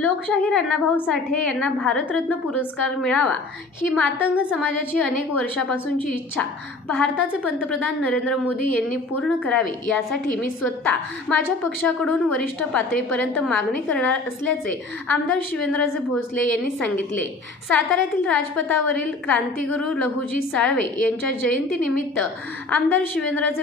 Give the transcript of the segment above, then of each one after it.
लोकशाहीर अण्णाभाऊ साठे यांना भारतरत्न पुरस्कार मिळावा ही मातंग समाजाची अनेक वर्षापासूनची इच्छा. भारताचे पंतप्रधान नरेंद्र मोदी यांनी पूर्ण करावी यासाठी मी स्वतः माझ्या पक्षाकडून वरिष्ठ पातळीपर्यंत मागणी करणार असल्याचे आमदार शिवेंद्रजे भोसले यांनी सांगितले. साताऱ्यातील राजपथावरील क्रांतिगुरू लहुजी साळवे यांच्या जयंतीनिमित्त आमदार शिवेंद्रजे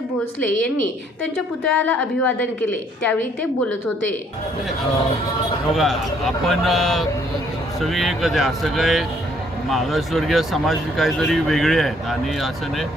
भोसले यांनी त्यांच्या पुतळ्याला अभिवादन केले. त्यावेळी ते बोलत होते. आपण सगळी एकच आहे असं मागासवर्गीय समाज काहीतरी वेगळे आहेत आणि असं नाही.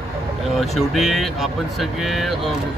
शेवटी आपण सगळे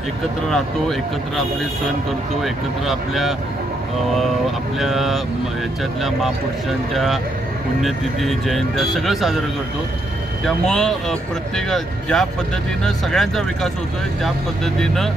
एकत्र राहतो एकत्र आपले सण करतो एकत्र आपल्या आपल्या याच्यातल्या महापुरुषांच्या पुण्यतिथी जयंत्या सगळं साजरं करतो. त्यामुळं अ, प्रत्येक ज्या पद्धतीनं सगळ्यांचा विकास होतो आहे त्या पद्धतीनं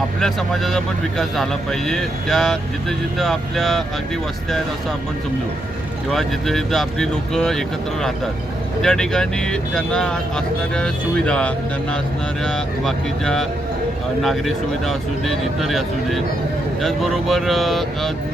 आपल्या समाजाचा पण विकास झाला पाहिजे. त्या जिथं जिथं आपल्या अगदी वस्त्या आहेत असं आपण समजू किंवा जिथं जिथं आपली लोक एकत्र राहतात त्या ठिकाणी त्यांना असणाऱ्या सुविधा त्यांना असणाऱ्या बाकीच्या नागरी सुविधा असू देत इतर असू देत त्याचबरोबर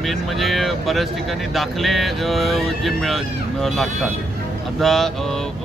मेन म्हणजे बऱ्याच ठिकाणी दाखले जे मिळ लागतात. आता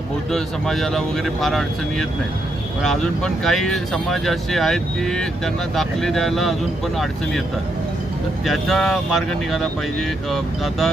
बौद्ध समाजाला वगैरे फार अडचणी येत नाही पण अजून पण काही समाज असे आहेत की त्यांना दाखले द्यायला अजून पण अडचणी येतात. तर त्याचा मार्ग निघाला पाहिजे. आता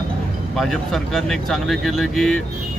भाजप सरकारने एक चांगलं केलं की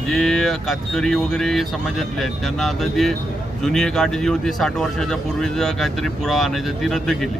जे कातकरी वगैरे समाजातले आहेत त्यांना आता जी जुनी एक आठ जी होती साठ वर्षाच्या पूर्वीचा काहीतरी पुरावा आणायचा ती रद्द केली.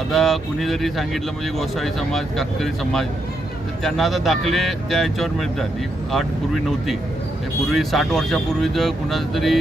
आता कुणी जरी सांगितलं म्हणजे गोसावी समाज कातकरी समाज तर त्यांना आता दाखले त्या ह्याच्यावर मिळतात. ही आठ पूर्वी नव्हती. पूर्वी साठ वर्षापूर्वी जर कुणाचा तरी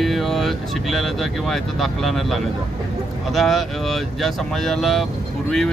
शिकलेल्याचा किंवा याचा दाखला नाही लागायचा आता ज्या समाजाला पूर्वी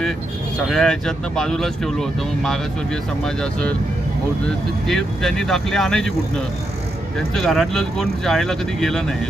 सगळ्या ह्याच्यातनं बाजूलाच ठेवलं होतं मग मागासवर्गीय समाज असेल बौद्ध तर ते त्यांनी दाखले आणायचे कुठनं? त्यांचं घरातलंच कोण शाळेला कधी गेलं नाही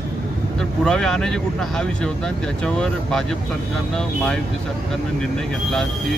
तर पुरावे आणायचे कुठनं? हा विषय होता. आणि त्याच्यावर भाजप सरकारनं महायुती सरकारनं निर्णय घेतला ती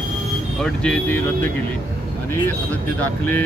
अट जी आहे ती रद्द केली. आणि आता ते दाखले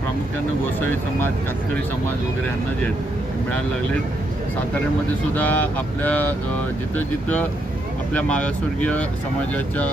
प्रामुख्यानं गोसावी समाज कातकरी समाज वगैरे यांना जे आहेत मिळायला लागलेत. साताऱ्यामध्ये सुद्धा आपल्या जिथं जिथं आपल्या मागासवर्गीय समाजाच्या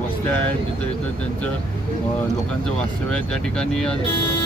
वस्त्या आहेत जिथं जिथं त्यांचं लोकांचं वास्तव्य आहे त्या ठिकाणी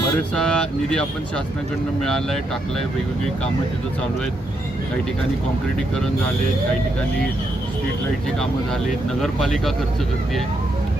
बरेचसा निधी आपण शासनाकडनं मिळाला आहे टाकला आहे वेगवेगळी कामं तिथं चालू आहेत. काही ठिकाणी कॉन्क्रिटीकरण झाले काही ठिकाणी स्ट्रीट लाईटची कामं झाली नगरपालिका खर्च करते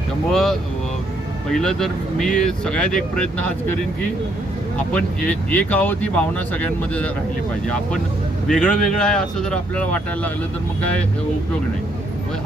त्यामुळं पहिलं तर मी सगळ्यात एक प्रयत्न हाच करीन की आपण ए एक आहोत ही भावना सगळ्यांमध्ये राहिली पाहिजे. आपण वेगळं वेगळं आहे असं जर आपल्याला वाटायला लागलं तर मग काय उपयोग नाही.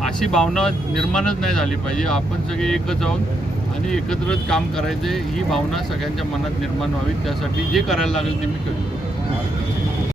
अशी भावना निर्माणच नाही झाली पाहिजे. आपण सगळे एकच आहोत आणि एकत्रच काम करायचे ही भावना सगळ्यांच्या मनात निर्माण व्हावी. त्यासाठी जे करायला लागेल ते मी करू